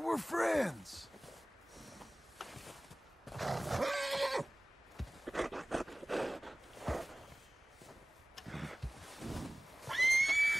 said we're friends.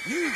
You.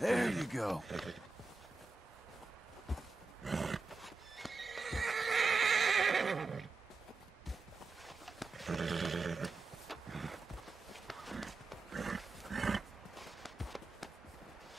There you go.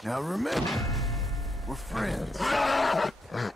Now remember, we're friends. Okay.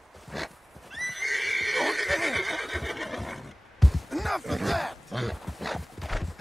Enough of that!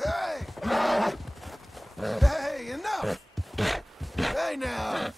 Hey! Hey, enough! Hey now!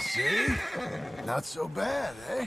See? Not so bad, eh?